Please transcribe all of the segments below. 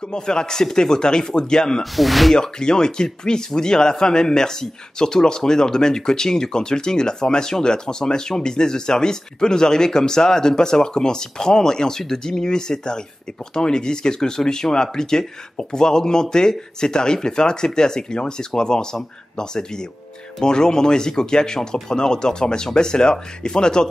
Comment faire accepter vos tarifs haut de gamme aux meilleurs clients et qu'ils puissent vous dire à la fin même merci? Surtout lorsqu'on est dans le domaine du coaching, du consulting, de la formation, de la transformation, business de service. Il peut nous arriver comme ça de ne pas savoir comment s'y prendre et ensuite de diminuer ses tarifs. Et pourtant, il existe quelques solutions à appliquer pour pouvoir augmenter ses tarifs, les faire accepter à ses clients et c'est ce qu'on va voir ensemble dans cette vidéo. Bonjour, mon nom est Zico Kiak, je suis entrepreneur, auteur de formation best-seller et fondateur de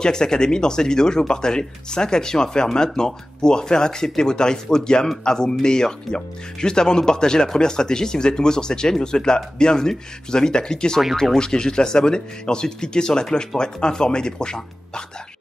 Kiaks Academy. Dans cette vidéo, je vais vous partager 5 actions à faire maintenant pour faire accepter vos tarifs haut de gamme à vos meilleurs clients. Juste avant de nous partager la première stratégie, si vous êtes nouveau sur cette chaîne, je vous souhaite la bienvenue. Je vous invite à cliquer sur le bouton rouge qui est juste là, s'abonner et ensuite cliquer sur la cloche pour être informé des prochains partages.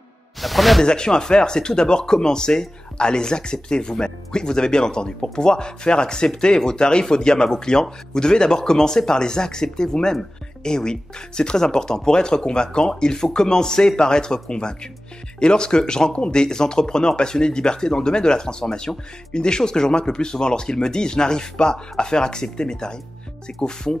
Première des actions à faire, c'est tout d'abord commencer à les accepter vous-même. Oui, vous avez bien entendu. Pour pouvoir faire accepter vos tarifs haut de gamme à vos clients, vous devez d'abord commencer par les accepter vous-même. Et oui, c'est très important. Pour être convaincant, il faut commencer par être convaincu. Et lorsque je rencontre des entrepreneurs passionnés de liberté dans le domaine de la transformation, une des choses que je remarque le plus souvent lorsqu'ils me disent je n'arrive pas à faire accepter mes tarifs, c'est qu'au fond,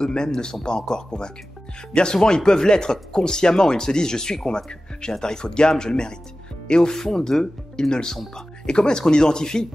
eux-mêmes ne sont pas encore convaincus. Bien souvent, ils peuvent l'être consciemment. Ils se disent, je suis convaincu, j'ai un tarif haut de gamme, je le mérite. Et au fond d'eux, ils ne le sont pas. Et comment est-ce qu'on identifie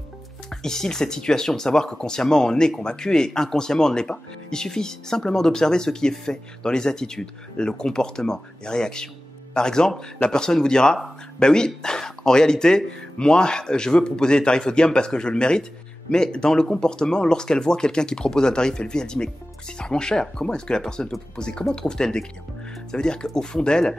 ici cette situation de savoir que consciemment on est convaincu et inconsciemment on ne l'est pas? Il suffit simplement d'observer ce qui est fait dans les attitudes, le comportement, les réactions. Par exemple, la personne vous dira, ben oui, en réalité, moi, je veux proposer des tarifs haut de gamme parce que je le mérite, mais dans le comportement, lorsqu'elle voit quelqu'un qui propose un tarif élevé, elle dit mais c'est vraiment cher. Comment est-ce que la personne peut proposer? Comment trouve-t-elle des clients? Ça veut dire qu'au fond d'elle,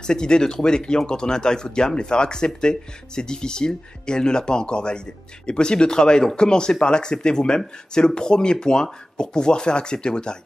cette idée de trouver des clients quand on a un tarif haut de gamme, les faire accepter, c'est difficile et elle ne l'a pas encore validé. Il est possible de travailler, donc commencez par l'accepter vous-même. C'est le premier point pour pouvoir faire accepter vos tarifs.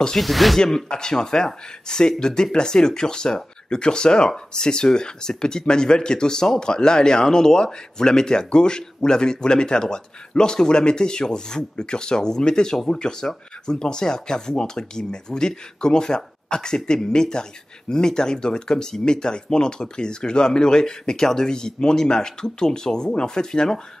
Ensuite, deuxième action à faire, c'est de déplacer le curseur. Le curseur, c'est ce, cette petite manivelle qui est au centre. Là, elle est à un endroit. Vous la mettez à gauche ou vous la mettez à droite. Lorsque vous la mettez sur vous, le curseur, vous vous mettez sur vous le curseur, vous ne pensez qu'à vous, entre guillemets. Vous vous dites comment faire accepter mes tarifs. Mes tarifs doivent être comme si mes tarifs, mon entreprise, est-ce que je dois améliorer mes cartes de visite, mon image, tout tourne sur vous. Et en fait, finalement,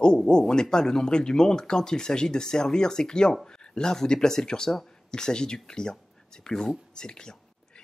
oh, oh on n'est pas le nombril du monde quand il s'agit de servir ses clients. Là, vous déplacez le curseur, il s'agit du client. C'est plus vous, c'est le client.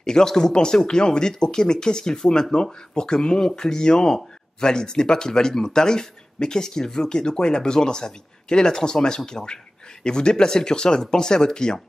Et lorsque vous pensez au client, vous dites, OK, mais qu'est-ce qu'il faut maintenant pour que mon client valide? Ce n'est pas qu'il valide mon tarif, mais qu'est-ce qu'il veut, de quoi il a besoin dans sa vie? Quelle est la transformation qu'il recherche? Et vous déplacez le curseur et vous pensez à votre client.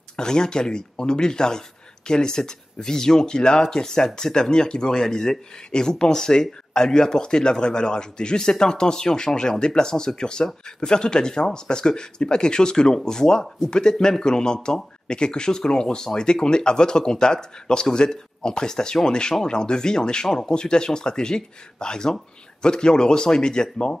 Rien qu'à lui. On oublie le tarif. Quelle est cette vision qu'il a, quel cet avenir qu'il veut réaliser Et vous pensez à lui apporter de la vraie valeur ajoutée. Juste cette intention changée en déplaçant ce curseur peut faire toute la différence parce que ce n'est pas quelque chose que l'on voit ou peut-être même que l'on entend, mais quelque chose que l'on ressent. Et dès qu'on est à votre contact, lorsque vous êtes en prestation, en échange, en devis, en échange, en consultation stratégique, par exemple, votre client le ressent immédiatement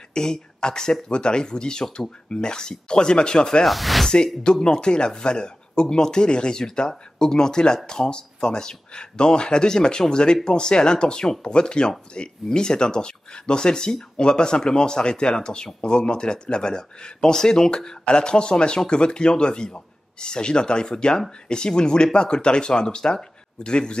et accepte vos tarifs, vous dit surtout merci. Troisième action à faire, c'est d'augmenter la valeur augmenter les résultats, augmenter la transformation. Dans la deuxième action, vous avez pensé à l'intention pour votre client. Vous avez mis cette intention. Dans celle-ci, on ne va pas simplement s'arrêter à l'intention. On va augmenter la, valeur. Pensez donc à la transformation que votre client doit vivre. Il s'agit d'un tarif haut de gamme. Et si vous ne voulez pas que le tarif soit un obstacle, vous devez vous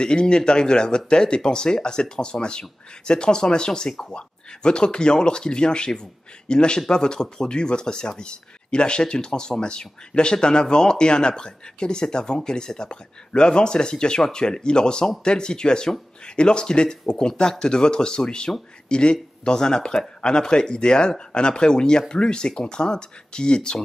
éliminer le tarif de votre tête et penser à cette transformation. Cette transformation, c'est quoi? Votre client, lorsqu'il vient chez vous, il n'achète pas votre produit ou votre service il achète une transformation. Il achète un avant et un après. Quel est cet avant Quel est cet après? Le avant, c'est la situation actuelle. Il ressent telle situation et lorsqu'il est au contact de votre solution, il est dans un après. Un après idéal, un après où il n'y a plus ces contraintes qui sont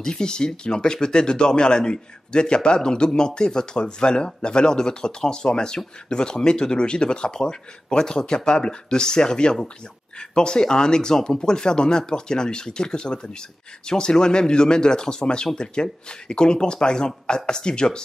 difficiles, qui l'empêchent peut-être de dormir la nuit. Vous devez être capable donc d'augmenter votre valeur, la valeur de votre transformation, de votre méthodologie, de votre approche, pour être capable de servir vos clients. Pensez à un exemple, on pourrait le faire dans n'importe quelle industrie, quelle que soit votre industrie. Si on s'éloigne même du domaine de la transformation tel quel, et que l'on pense par exemple à, Steve Jobs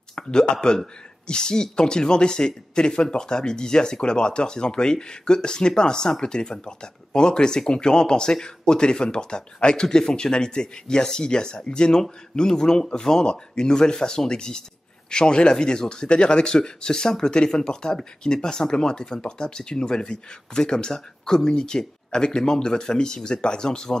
de Apple, Ici, quand il vendait ses téléphones portables, il disait à ses collaborateurs, ses employés, que ce n'est pas un simple téléphone portable. Pendant que ses concurrents pensaient au téléphone portable, avec toutes les fonctionnalités. Il y a ci, il y a ça. Il disait non, nous, nous voulons vendre une nouvelle façon d'exister changer la vie des autres. C'est-à-dire avec ce, simple téléphone portable, qui n'est pas simplement un téléphone portable, c'est une nouvelle vie. Vous pouvez comme ça communiquer avec les membres de votre famille si vous êtes par exemple souvent en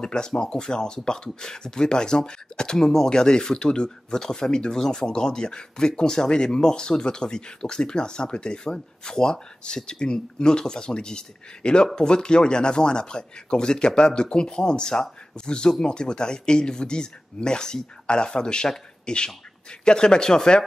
déplacement, en conférence ou partout. Vous pouvez par exemple à tout moment regarder les photos de votre famille, de vos enfants grandir. Vous pouvez conserver des morceaux de votre vie. Donc ce n'est plus un simple téléphone froid, c'est une, autre façon d'exister. Et là, pour votre client, il y a un avant, un après. Quand vous êtes capable de comprendre ça, vous augmentez vos tarifs et ils vous disent merci à la fin de chaque échange. Quatrième action à faire,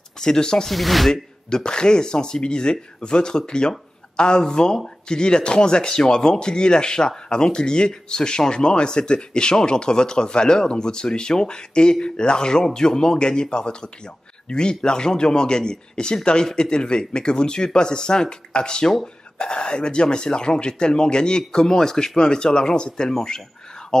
c'est de sensibiliser, de pré-sensibiliser votre client avant qu'il y ait la transaction, avant qu'il y ait l'achat, avant qu'il y ait ce changement et cet échange entre votre valeur, donc votre solution, et l'argent durement gagné par votre client. Lui, l'argent durement gagné. Et si le tarif est élevé, mais que vous ne suivez pas ces cinq actions, bah, il va dire, mais c'est l'argent que j'ai tellement gagné, comment est-ce que je peux investir l'argent, c'est tellement cher. En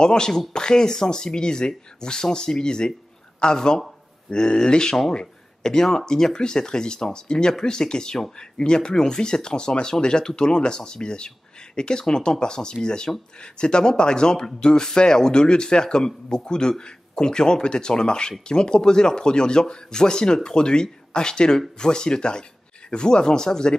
revanche, si vous pré-sensibilisez, vous sensibilisez avant l'échange, eh bien, il n'y a plus cette résistance, il n'y a plus ces questions, il n'y a plus, on vit cette transformation déjà tout au long de la sensibilisation. Et qu'est-ce qu'on entend par sensibilisation? C'est avant, par exemple, de faire ou de lieu de faire comme beaucoup de concurrents peut-être sur le marché, qui vont proposer leurs produits en disant voici notre produit, achetez-le, voici le tarif. Vous, avant ça, vous allez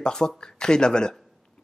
parfois créer de la valeur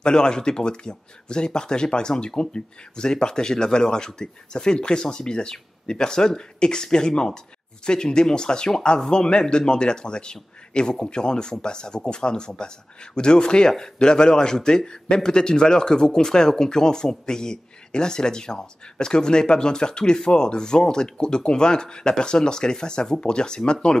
valeur ajoutée pour votre client. Vous allez partager par exemple du contenu, vous allez partager de la valeur ajoutée. Ça fait une présensibilisation. Les personnes expérimentent, faites une démonstration avant même de demander la transaction. Et vos concurrents ne font pas ça, vos confrères ne font pas ça. Vous devez offrir de la valeur ajoutée, même peut-être une valeur que vos confrères et concurrents font payer. Et là, c'est la différence. Parce que vous n'avez pas besoin de faire tout l'effort de vendre et de convaincre la personne lorsqu'elle est face à vous pour dire c'est maintenant le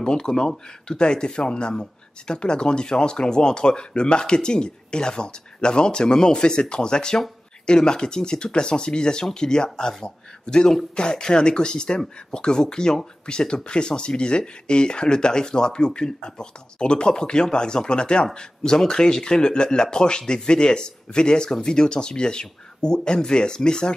bon de commande. Tout a été fait en amont. C'est un peu la grande différence que l'on voit entre le marketing et la vente. La vente, c'est au moment où on fait cette transaction. Et le marketing, c'est toute la sensibilisation qu'il y a avant. Vous devez donc créer un écosystème pour que vos clients puissent être pré-sensibilisés et le tarif n'aura plus aucune importance. Pour nos propres clients, par exemple, en interne, nous avons créé, j'ai créé l'approche des VDS. VDS comme vidéo de sensibilisation ou MVS, message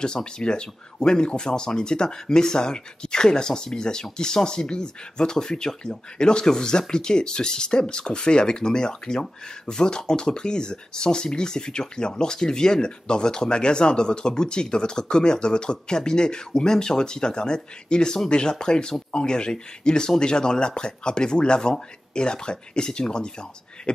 de sensibilisation, ou même une conférence en ligne. C'est un message qui crée la sensibilisation, qui sensibilise votre futur client. Et lorsque vous appliquez ce système, ce qu'on fait avec nos meilleurs clients, votre entreprise sensibilise ses futurs clients. Lorsqu'ils viennent dans votre magasin, dans votre boutique, dans votre commerce, dans votre cabinet, ou même sur votre site internet, ils sont déjà prêts, ils sont engagés, ils sont déjà dans l'après. Rappelez-vous l'avant et l'après. Et c'est une grande différence. Et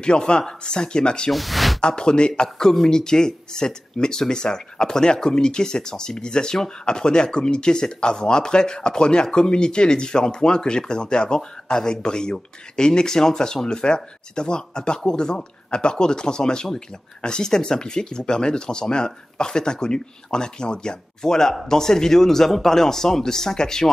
puis enfin, cinquième action, apprenez à communiquer ce message. Apprenez à communiquer cette sensibilisation. Apprenez à communiquer cet avant-après. Apprenez à communiquer les différents points que j'ai présentés avant avec brio. Et une excellente façon de le faire, c'est d'avoir un parcours de vente un parcours de transformation du client. Un système simplifié qui vous permet de transformer un parfait inconnu en un client haut de gamme. Voilà, dans cette vidéo, nous avons parlé ensemble de cinq actions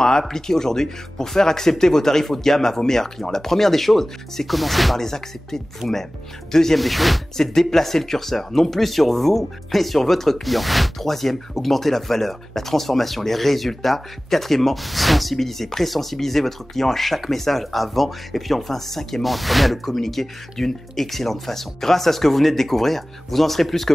à appliquer aujourd'hui pour faire accepter vos tarifs haut de gamme à vos meilleurs clients. La première des choses, c'est commencer par les accepter vous-même. Deuxième des choses, c'est déplacer le curseur, non plus sur vous, mais sur votre client. Troisième, augmenter la valeur, la transformation, les résultats. Quatrièmement, sensibiliser, présensibiliser votre client à chaque message avant. Et puis enfin, cinquièmement, apprenez à le communiquer d'une excellente façon. Grâce à ce que vous venez de découvrir, vous en serez plus que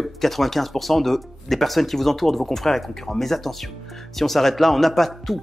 95% de, des personnes qui vous entourent, de vos confrères et concurrents. Mais attention, si on s'arrête là, on n'a pas toutes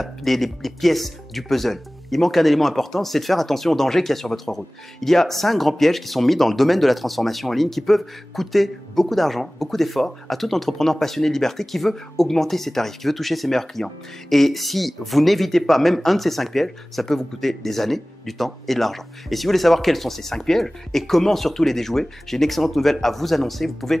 les pièces du puzzle il manque un élément important, c'est de faire attention aux dangers qu'il y a sur votre route. Il y a cinq grands pièges qui sont mis dans le domaine de la transformation en ligne qui peuvent coûter beaucoup d'argent, beaucoup d'efforts à tout entrepreneur passionné de liberté qui veut augmenter ses tarifs, qui veut toucher ses meilleurs clients. Et si vous n'évitez pas même un de ces cinq pièges, ça peut vous coûter des années, du temps et de l'argent. Et si vous voulez savoir quels sont ces cinq pièges et comment surtout les déjouer, j'ai une excellente nouvelle à vous annoncer. Vous pouvez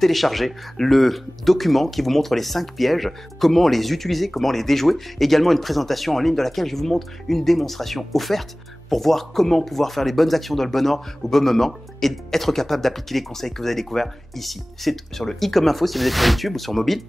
télécharger le document qui vous montre les cinq pièges, comment les utiliser, comment les déjouer. Également une présentation en ligne dans laquelle je vous montre une démonstration offerte pour voir comment pouvoir faire les bonnes actions dans le bon ordre au bon moment et être capable d'appliquer les conseils que vous avez découverts ici. C'est sur le i comme info si vous êtes sur YouTube ou sur mobile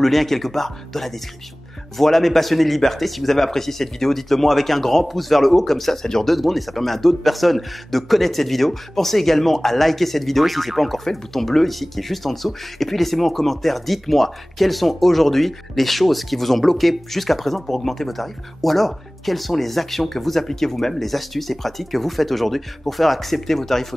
le lien est quelque part dans la description. Voilà mes passionnés de liberté. Si vous avez apprécié cette vidéo, dites-le moi avec un grand pouce vers le haut, comme ça, ça dure deux secondes et ça permet à d'autres personnes de connaître cette vidéo. Pensez également à liker cette vidéo si ce n'est pas encore fait, le bouton bleu ici qui est juste en dessous. Et puis laissez-moi en commentaire, dites-moi quelles sont aujourd'hui les choses qui vous ont bloqué jusqu'à présent pour augmenter vos tarifs, ou alors quelles sont les actions que vous appliquez vous-même, les astuces et pratiques que vous faites aujourd'hui pour faire accepter vos tarifs haut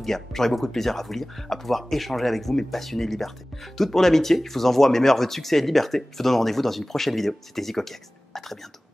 de gamme. J'aurai beaucoup de plaisir à vous lire, à pouvoir échanger avec vous, mes passionnés de liberté. Toute mon amitié, je vous envoie mes meilleurs vœux de succès et de liberté. Je vous donne rendez-vous dans une prochaine vidéo. C'était Zico. À très bientôt.